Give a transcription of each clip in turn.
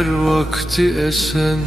Seher vakti esen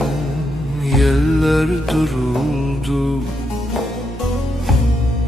yeller duruldu.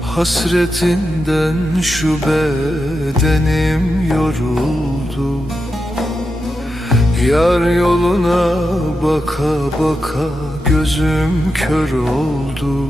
Hasretinden şu bedenim yoruldu. Yar yoluna baka baka gözüm kör oldu.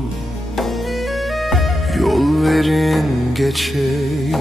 Yol verin geçeyim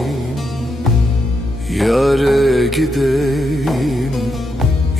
Yare gideyim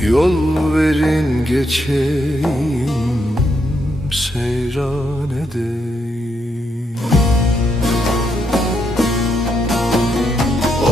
Yol verin geçeyim Seyran edeyim.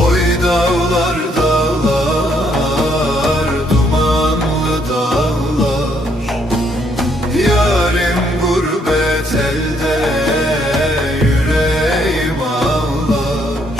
Oy dağlar dağlar Dumanlı dağlar. Yarim gurbet elde Yüreğim ağlar.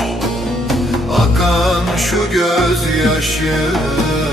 Akan şu gözyaşım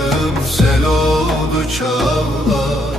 Sel oldu çağlar.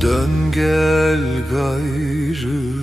Dön gel gayrı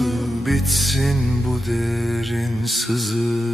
Bitsin bu derin sızı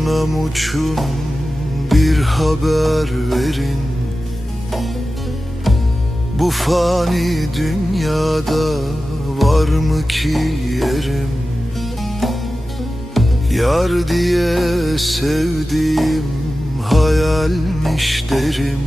turnam uçun bir haber verin. Bu fani dünyada var mı ki yerim? Yar diye sevdiğim hayalmiş derim.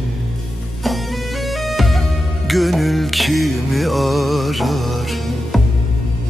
Gönül kimi arar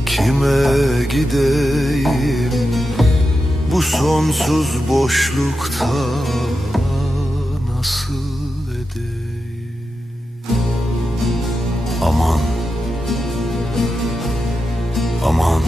Kime gideyim bu sonsuz boşlukta nasıl edeyim? Aman, aman,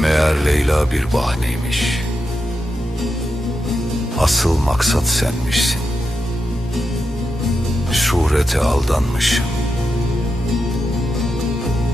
meğer Leyla bir bahaneymiş. Asıl maksat senmişsin. Surete aldanmışım.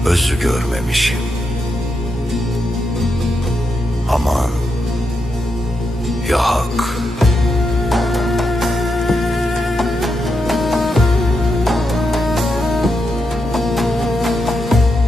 Özü görmemişim. Aman. Ya hak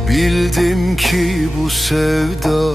Bildim ki bu sevda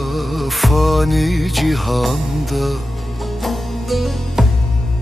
fani cihanda.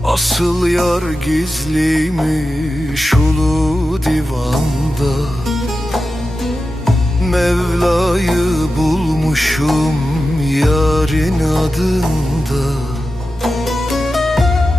Asıl yar gizliymiş ulu divanda. Mevla'yı bulmuşum yarın adında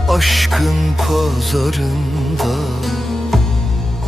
Aşkın pazarında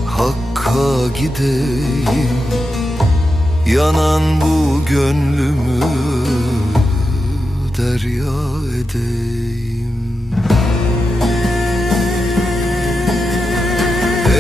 Hakka gideyim Yanan bu gönlümü derya edeyim.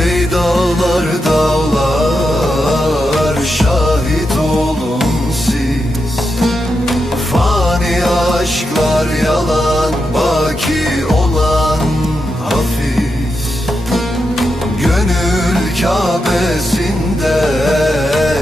Ey dağlar dağlar Kabe'sinde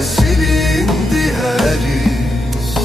silindi her iz.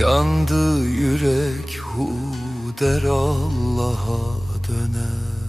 Yandı yürek hu der Allah'a döner